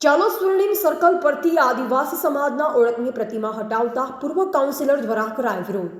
ચાલો સ્વર્ણિમ સર્કલ પરથી આદિવાસી સમાજના ઓળખની પ્રતિમા હટાવતા પૂર્વ કાઉન્સિલર દ્વારા કરાયો વિરોધ.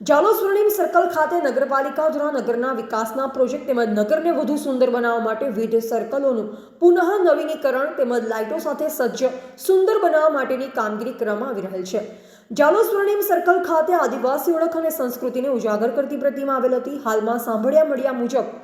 જાલો સ્વર્ણિમ સર્કલ ખાતે નગરપાલિકા દ્વારા નગરના વિકાસના પ્રોજેક્ટ તેમજ નગરને વધુ સુંદર બનાવવા માટે વિવિધ સર્કલોનું પુનઃ નવીનીકરણ તેમજ લાઇટો સાથે સજ્જ સુંદર બનાવવા માટેની કામગીરી કરવામાં આવી રહેલ છે. જાલો સ્વર્ણિમ સર્કલ ખાતે આદિવાસી ઓળખ અને સંસ્કૃતિને ઉજાગર કરતી પ્રતિમા આવેલ હતી. હાલમાં સાંભળ્યા મળ્યા મુજબ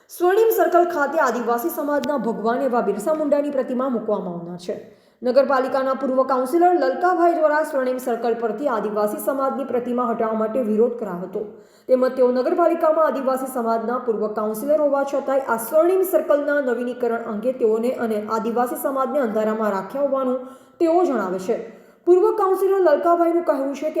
સ્વર્ણિમ સર્કલ ખાતે આદિવાસી સમાજના ભગવાન એવા બિરસા મુંડાની પ્રતિમા મૂકવામાં આવનાર છે. નગરપાલિકાના પૂર્વ કાઉન્સિલર લલકાભાઈ દ્વારા સ્વર્ણિમ સર્કલ પરથી આદિવાસી સમાજની પ્રતિમા હટાવવા માટે વિરોધ કરાયો હતો. તેમજ તેઓ નગરપાલિકામાં આદિવાસી સમાજના પૂર્વ કાઉન્સિલર હોવા છતાંય આ સ્વર્ણિમ સર્કલના નવીનીકરણ અંગે તેઓને અને આદિવાસી સમાજને અંધારામાં રાખ્યા હોવાનું તેઓ જણાવે છે. પૂર્વ કાઉન્સિલર લલકાભાઈનું કહેવું છે કે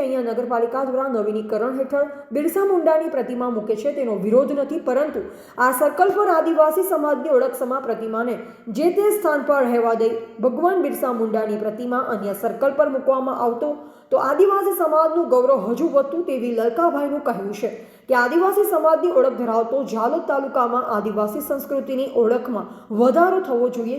અહીંયા નગરપાલિકા દ્વારા નવીનીકરણ હેઠળ બિરસા મુંડાની પ્રતિમા મૂકે છે તેનો વિરોધ નથી, પરંતુ આ સર્કલ પર આદિવાસી સમાજની ઓળખ સમા પ્રતિમાને જે તે સ્થાન પર રહેવા દઈ ભગવાન બિરસા મુંડાની પ્રતિમા અન્ય સર્કલ પર મૂકવામાં આવતો, તો આદિવાસી સમાજનું ગૌરવ હજુ વધતું તેવી લલકાભાઈનું કહેવું છે. કે આદિવાસી સમાજની ઓળખ ધરાવતો જાલોદ તાલુકામાં આદિવાસી સંસ્કૃતિની ઓળખમાં વધારો થવો જોઈએ,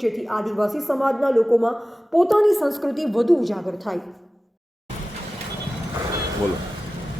જેથી આદિવાસી સમાજના લોકોમાં પોતાની સંસ્કૃતિ વધુ ઉજાગર થાય. બોલો.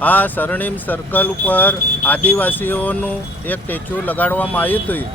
આ સરણીમ સર્કલ ઉપર આદિવાસીઓનું એક ટેચ્યુ લગાડવામાં આવ્યું હતું.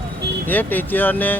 એ ટેચ્યુને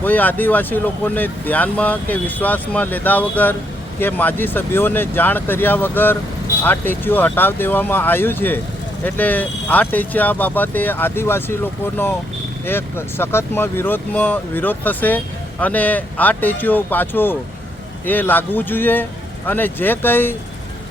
કોઈ આદિવાસી લોકોને ધ્યાનમાં કે વિશ્વાસમાં લીધા વગર કે માજી સભ્યોને જાણ કર્યા વગર આ ટેચ્યુ હટાવી દેવામાં આવ્યું છે. એટલે આ ટેચા બાબતે આદિવાસી લોકોનો એક સખતમાં વિરોધમાં વિરોધ થશે અને આ ટેચીઓ પાછું એ લાગવું જોઈએ અને જે કંઈ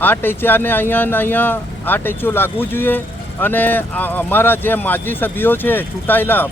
આ ટેચિયાને અહીંયા અહીંયા આ ટેચિયો લાગવું જોઈએ અને અમારા જે માજી સભ્યો છે ચૂંટાયેલા,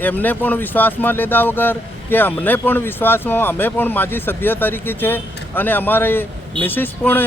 એમને પણ વિશ્વાસમાં લીધા વગર કે અમને પણ વિશ્વાસમાં, અમે પણ માજી સભ્ય તરીકે છે અને અમારે મિસિસ પણ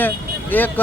એક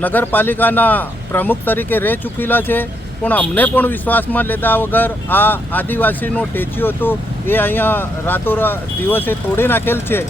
નગરપાલિકાના પ્રમુખ તરીકે રહી ચૂકેલા છે. પણ અમને પણ વિશ્વાસમાં લેતા વગર આ આદિવાસીનો ટેચ્યુ હતું એ અહીંયા રાતોરાત દિવસે તોડી નાખેલ છે.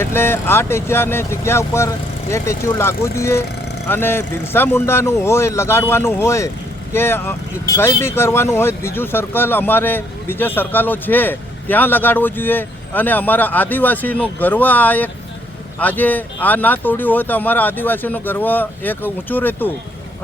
એટલે આ ટેચિયાને જગ્યા ઉપર એ ટેચ્યુ લાગવું જોઈએ અને બિરસા મુંડાનું હોય, લગાડવાનું હોય કે કંઈ બી કરવાનું હોય, બીજું સર્કલ અમારે, બીજા સર્કલો છે, ત્યાં લગાડવું જોઈએ. અને અમારા આદિવાસીનું ગર્વ આ એક આજે આ ના તોડ્યું હોય તો અમારા આદિવાસીનું ગર્વ એક ઊંચું રહેતું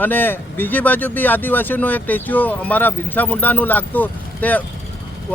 અને બીજી બાજુ બી આદિવાસીનો એક ટેચ્યુ અમારા ભીમસા મુંડાનું લાગતું. તે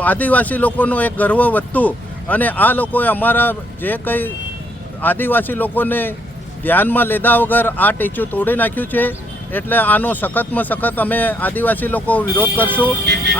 આદિવાસી લોકોનો એક ગર્વ વધતું અને આ લોકોએ અમારા જે કંઈ આદિવાસી લોકોને ધ્યાનમાં લીધા વગર આ ટેચ્યુ તોડી નાખ્યું છે. એટલે આનો સખતમાં સખત અમે આદિવાસી લોકો વિરોધ કરશું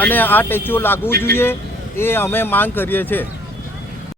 અને આ ટેચ્યુ લાગવું જોઈએ એ અમે માંગ કરીએ છીએ.